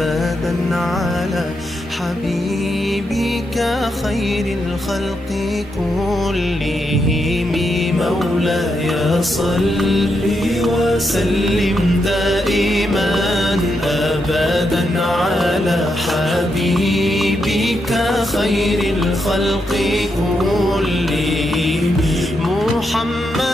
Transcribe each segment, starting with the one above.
أبدا على حبيبك خير الخلق كلهم. مولاي صل وسلم دائما أبدا على حبيبك خير الخلق كلهم. محمد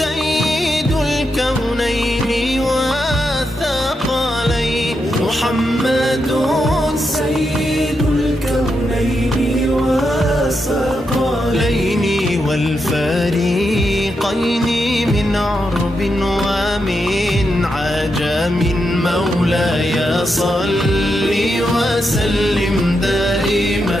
والفريقين من عرب ومن عجم مولاي صل وسلم دائما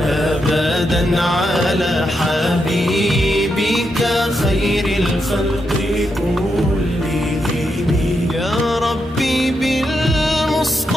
أبدا على حبيبك خير الخلق كلهم. يا ربي بالمصطفى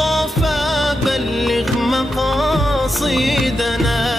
بلغ مقاصدنا.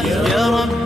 يا ربي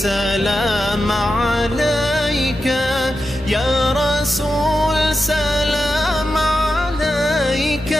سلام عليك. يا رسول سلام عليك.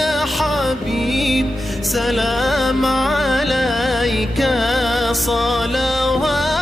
يا حبيب سلام عليك. صلوات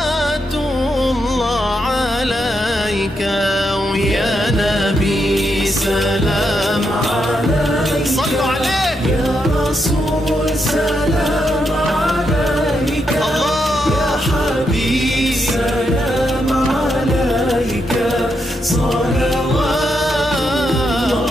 صلوات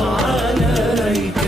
عليك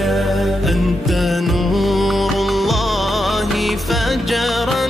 أنت نور الله فجرا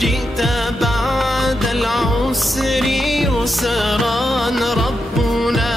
جئت بعد العسر يسرا ربنا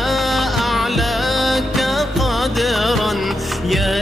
أعلاك قدرا يا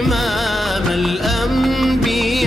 إمام الأنبياء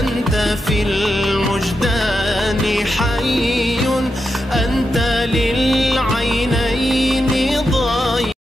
أنت في المجدان حي